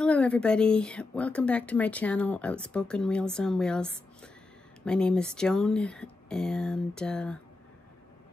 Hello everybody, welcome back to my channel, Out-Spokin Wheels on Wheels. My name is Joan and uh,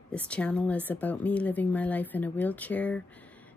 this channel is about me living my life in a wheelchair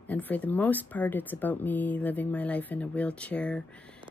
and for the most part it's about me living my life in a wheelchair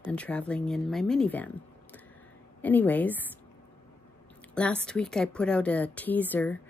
and traveling in my minivan. Anyways, last week I put out a teaser.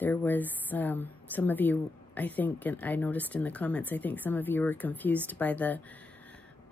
There was um, some of you, I think, and I noticed in the comments, I think some of you were confused by the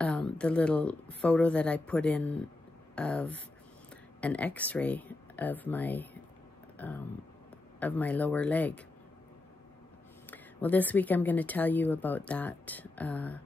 um, the little photo that I put in of an x-ray of my um, of my lower leg. Well, this week I'm going to tell you about that. Uh,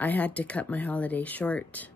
I had to cut my holiday short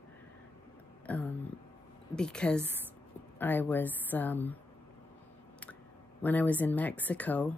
um, because I was, um, when I was in Mexico,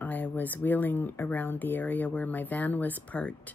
I was wheeling around the area where my van was parked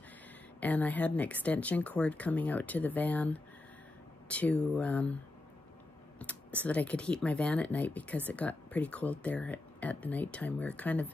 and I had an extension cord coming out to the van to um, so that I could heat my van at night because it got pretty cold there at, at the nighttime. We were kind of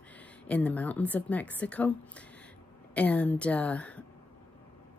in the mountains of Mexico. And uh,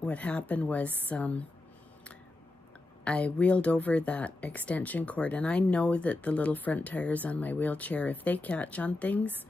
what happened was um, I wheeled over that extension cord and I know that the little front tires on my wheelchair, if they catch on things,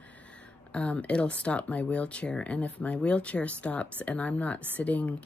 um, it'll stop my wheelchair. And if my wheelchair stops and I'm not sitting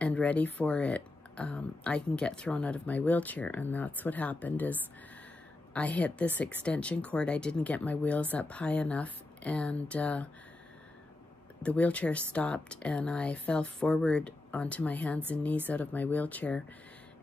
and ready for it, um, I can get thrown out of my wheelchair. And that's what happened is I hit this extension cord. I didn't get my wheels up high enough and uh, the wheelchair stopped and I fell forward onto my hands and knees out of my wheelchair.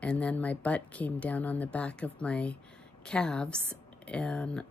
And then my butt came down on the back of my calves and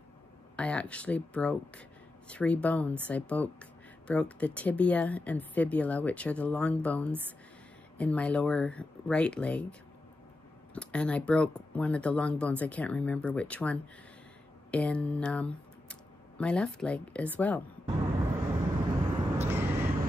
I actually broke three bones. I broke, broke the tibia and fibula, which are the long bones in my lower right leg. And I broke one of the long bones, I can't remember which one, in um, my left leg as well.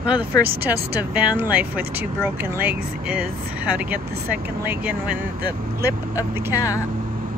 Well, the first test of van life with two broken legs is how to get the second leg in when the lip of the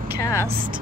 cast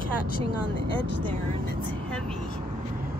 catching on the edge there and it's heavy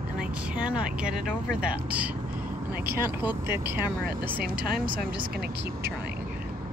and I cannot get it over that. And I can't hold the camera at the same time, so I'm just gonna keep trying.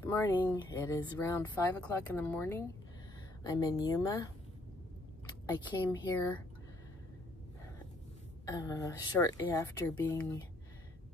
Good morning. It is around five o'clock in the morning. I'm in Yuma. I came here uh, shortly after being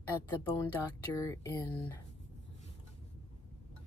at the bone doctor in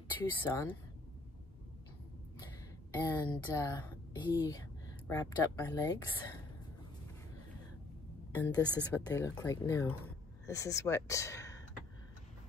Tucson and uh, he wrapped up my legs and this is what they look like now. This is what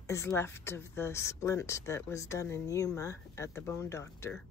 is left of the splint that was done in Yuma at the bone doctor.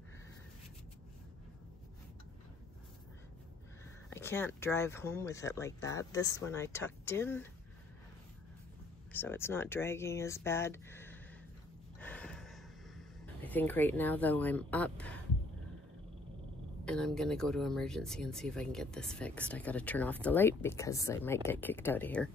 I can't drive home with it like that. This one I tucked in so it's not dragging as bad. I think right now though I'm up and I'm gonna go to emergency and see if I can get this fixed. I gotta turn off the light because I might get kicked out of here.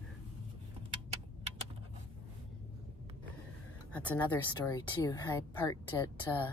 That's another story too. I parked at uh,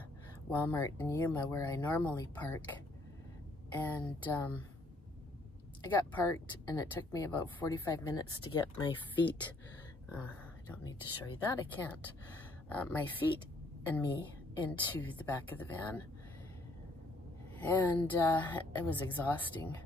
Walmart in Yuma where I normally park and um, I got parked and it took me about 45 minutes to get my feet, uh, I don't need to show you that, I can't, uh, my feet and me into the back of the van and uh, it was exhausting.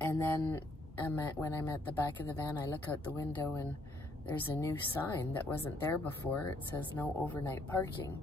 And then I'm at, when I'm at the back of the van, I look out the window and there's a new sign that wasn't there before. It says no overnight parking.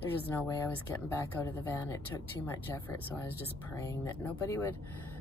There's just no way I was getting back out of the van. It took too much effort, so I was just praying that nobody would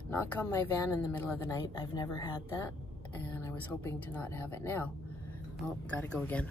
knock on my van in the middle of the night. I've never had that, and I was hoping to not have it now. Oh, gotta go again.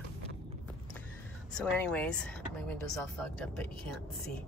So anyways, my window's all fogged up, but you can't see.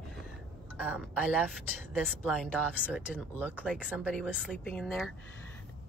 Um, I left this blind off so it didn't look like somebody was sleeping in there.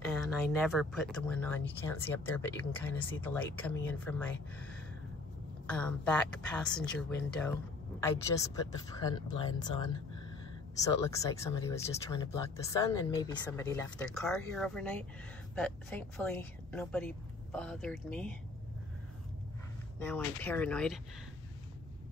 And I never put the one on. You can't see up there, but you can kind of see the light coming in from my um, back passenger window. I just put the front blinds on. So it looks like somebody was just trying to block the sun and maybe somebody left their car here overnight. But thankfully, nobody bothered me. Now I'm paranoid.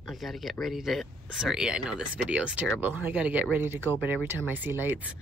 I gotta get ready to, sorry, I know this video is terrible. I gotta get ready to go, but every time I see lights,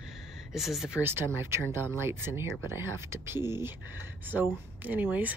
This is the first time I've turned on lights in here, but I have to pee. So, anyways.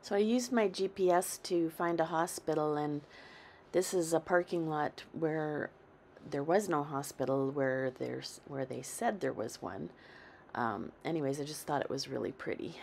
So I used my GPS to find a hospital, and this is a parking lot where there was no hospital where there's where they said there was one. Um, anyways, I just thought it was really pretty.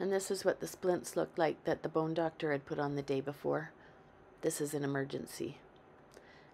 And this is what the splints looked like that the bone doctor had put on the day before. This is an emergency.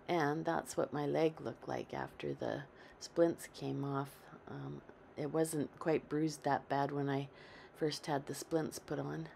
And that's what my leg looked like after the splints came off. Um, it wasn't quite bruised that bad when I first had the splints put on.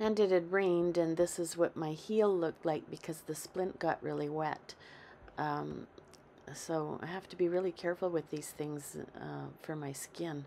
And it had rained, and this is what my heel looked like because the splint got really wet. Um, so I have to be really careful with these things uh, for my skin.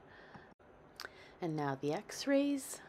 And now the x-rays,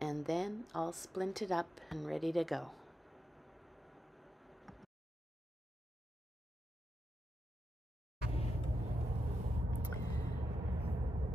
and then all splinted up and ready to go.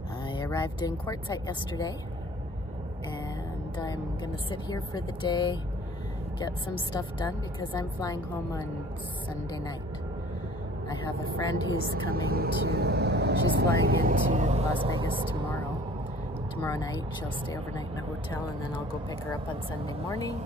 I arrived in Quartzsite yesterday and I'm gonna sit here for the day get some stuff done because I'm flying home on Sunday night. I have a friend who's coming to, she's flying into Las Vegas tomorrow. Tomorrow night, she'll stay overnight in a hotel and then I'll go pick her up on Sunday morning.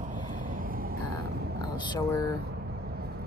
Um, I'll show her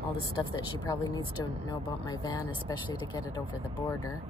all the stuff that she probably needs to know about my van, especially to get it over the border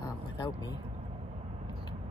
um, without me.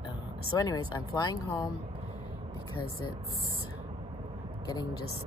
Uh, so anyways, I'm flying home because it's getting just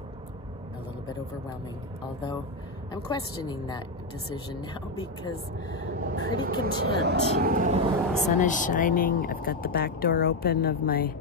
a little bit overwhelming. Although I'm questioning that decision now because I'm pretty content. The sun is shining. I've got the back door open of my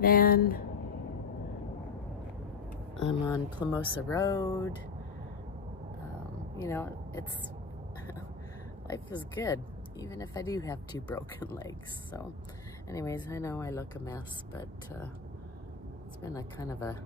van. I'm on Plomosa Road. Um, you know, it's life is good, even if I do have two broken legs. So, anyways, I know I look a mess, but uh, it's been a kind of a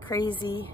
crazy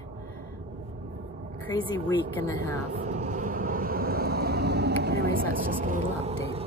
crazy week and a half. Anyways, that's just a little update.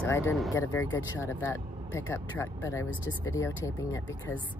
So I didn't get a very good shot of that pickup truck, but I was just videotaping it because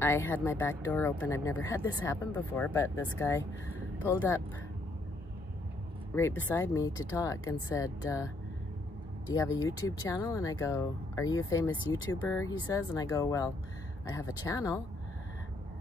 I had my back door open. I've never had this happen before, but this guy pulled up right beside me to talk and said, uh, do you have a YouTube channel? And I go, are you a famous YouTuber? He says, and I go, well, I have a channel.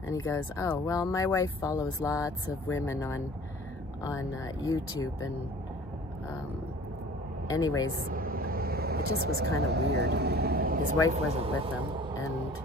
And he goes, oh, well, my wife follows lots of women on, on uh, YouTube. And um, anyways, it just was kind of weird. His wife wasn't with him. And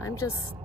I'm just,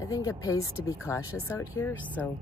I think it pays to be cautious out here. So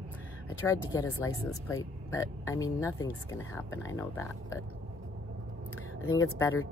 I tried to get his license plate, but I mean, nothing's going to happen. I know that, but I think it's better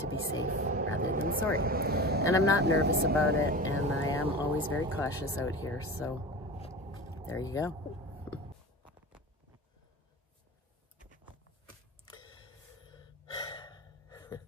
to be safe rather than sorry. And I'm not nervous about it, and I am always very cautious out here, so there you go.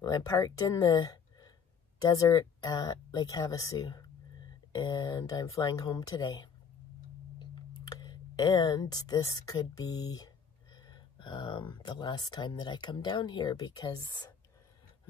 well, I parked in the desert at Lake Havasu, and I'm flying home today. And this could be um, the last time that I come down here because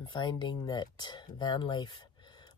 I'm finding that van life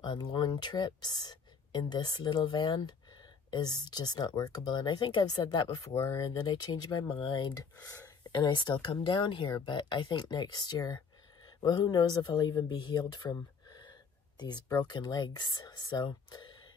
on long trips in this little van is just not workable. And I think I've said that before, and then I changed my mind, and I still come down here. But I think next year, well, who knows if I'll even be healed from these broken legs. So,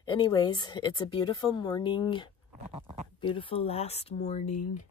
anyways, it's a beautiful morning, beautiful last morning.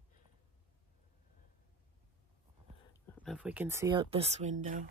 I don't know if we can see out this window.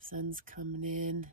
Sun's coming in.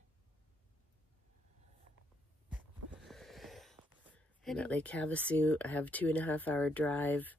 And at Lake Havasu, I have two and a half hour drive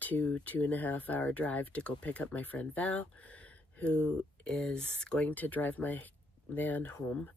to two and a half hour drive to go pick up my friend Val, who is going to drive my van home.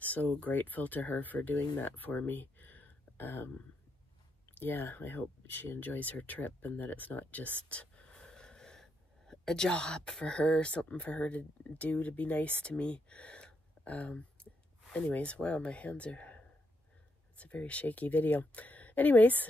So grateful to her for doing that for me. Um, yeah, I hope she enjoys her trip and that it's not just a job for her, something for her to do to be nice to me. Um, anyways, wow, my hands are, it's a very shaky video. Anyways,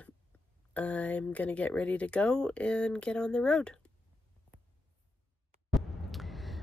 I'm going to get ready to go and get on the road.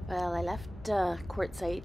Well, I left uh, Quartzsite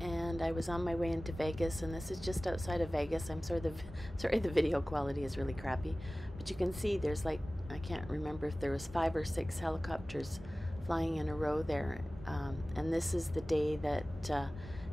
and I was on my way into Vegas and this is just outside of Vegas. I'm sorry the sorry the video quality is really crappy, but you can see there's like I can't remember if there was five or six helicopters flying in a row there, um, and this is the day that uh,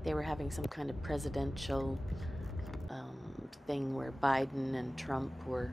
they were having some kind of presidential um, thing where Biden and Trump were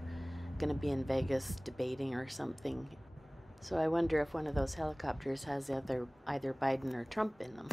going to be in Vegas debating or something. So I wonder if one of those helicopters has either either Biden or Trump in them.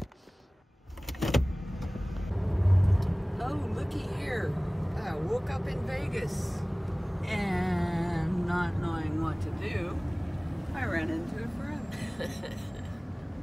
Oh, looky here. I woke up in Vegas and not knowing what to do, I ran into a friend.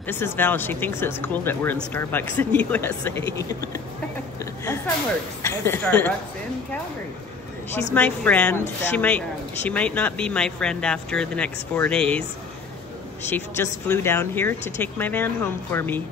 This is Val. She thinks it's cool that we're in Starbucks in USA. My son works at Starbucks in Calgary. She's my friend. She might downtown. she might not be my friend after the next 4 days. She just flew down here to take my van home for me.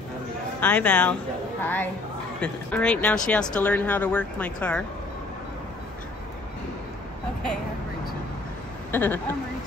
Hi Val. Hi. All right, now she has to learn how to work my car. Okay, I'm reaching. I'm reaching.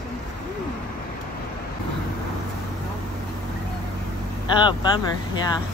Oh, bummer. Yeah.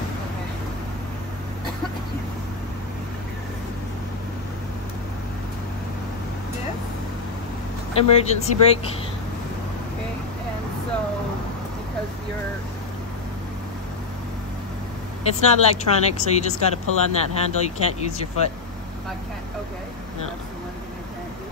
This? Emergency brake. Okay, and so because you're It's not electronic, so you just got to pull on that handle. You can't use your foot. I can't okay. No. That's the one thing I can't do.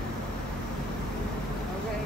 Okay.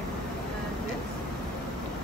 And this?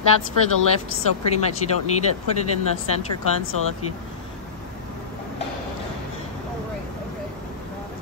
That's for the lift, so pretty much you don't need it. Put it in the center console if you. Oh right, okay. Got it.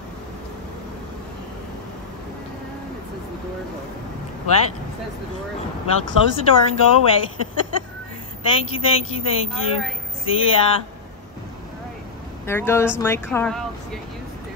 And it says the door is open. What? It says the door is open. Well, close the door and go away. thank you, thank you, thank you. All right, See care. ya. All right. There Well, goes that's my taking a car. while to get used to.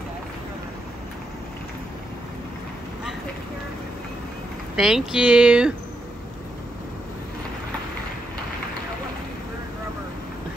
Okay, sure. I'll take care of you, baby. Thank you.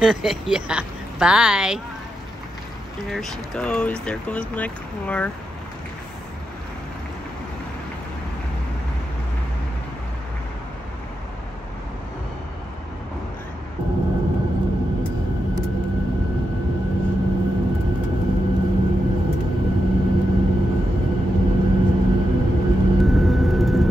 Yeah. Bye. There she goes. There goes my car.